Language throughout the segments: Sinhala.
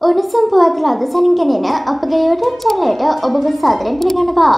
උණුසුම් පුවත් ලදසනින් ගෙනෙන අපගේ YouTube චැනලයට ඔබව සාදරයෙන් පිළිගන්නවා.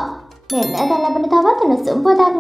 මෙන්න දැන් ලබන තවත් උණුසුම් පොතක්.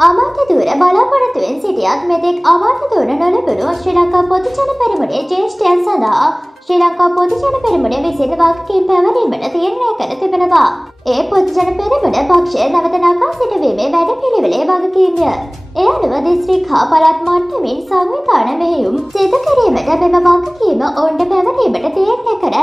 අමාත්‍ය ධූර බලාපොරොත්තුවෙන් සිටියත් මෙතෙක් අමාත්‍ය ධූර නොලැබුණු ශ්‍රී ලංකා පොදු ජන පෙරමුණේ ජ්‍යෙෂ්ඨයන් සඳහා ශ්‍රී ලංකා පොදු ජන පෙරමුණේ විසින් වගකීම් පැවරීමට තීරණය කර තිබෙනවා. ඒ පොදු ජන පෙරමුණ පක්ෂය නැවත නගා සිටුවීමේ වැඩපිළිවෙලේ වගකීම්ය. එය අනුව දිස්ත්‍රික් හා පළාත් මට්ටමින් සංවිධාන මෙහෙයුම් සිදු කිරීමට මෙම වගකීම ඔවුන්ට පැවරීමට තීරණය කර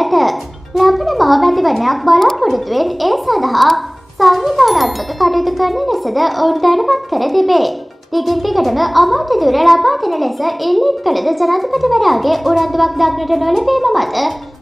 ඇත. ලබන මහමැතිවරණයක් බලාපොරොත්තුවෙන් ඒ සඳහා සංවිධානාත්මක කටයුතු කරන ලෙසද ඔවුන් දැනුවත් කර තිබේ. දිගින් දිගටම අමාත්‍ය දුර ලබා දෙන ලෙස ඉල්ලීම් කළද ජනාධිපතිවරයාගේ උනන්දුවක් දක්නට නොලැබීම මත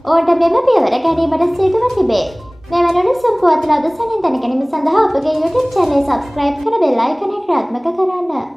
ඔවුන්ට මෙම පියවර ගැනීමට සිදුව තිබේ. මෙවැනි උණුසුම් පුවත් ලද සනින් දැන ගැනීම සඳහා අපගේ YouTube චැනලය සබස්ක්‍රයිබ් කර බෙල් අයිකනය ක්‍රියාත්මක කරන්න.